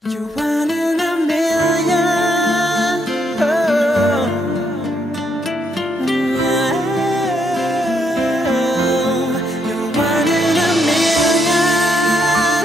You're one in a million. Oh. Oh. You're one in a million.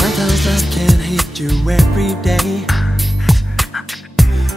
Sometimes love can hit you every day.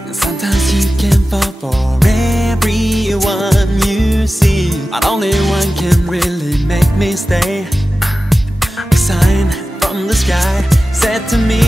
And sometimes you can fall for everyone. But only one can really make me stay. A sign from the sky said to me,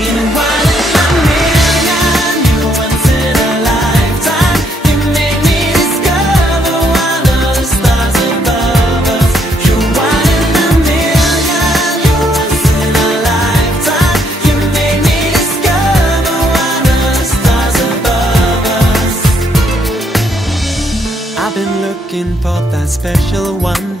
looking for that special one.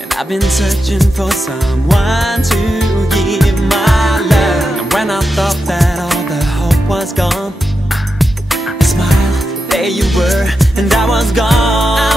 And I've been searching for someone to give my love. And when I thought that all the hope was gone, I smiled, there you were, and I was gone. I was gone.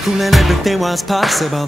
Was cool and everything was possible.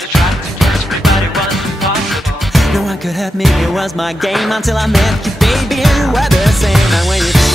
No one could hurt me, it was my game Until I met you, baby, and you were the same. And when you did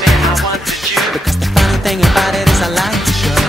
me, I wanted you Because the funny thing about it is I like to show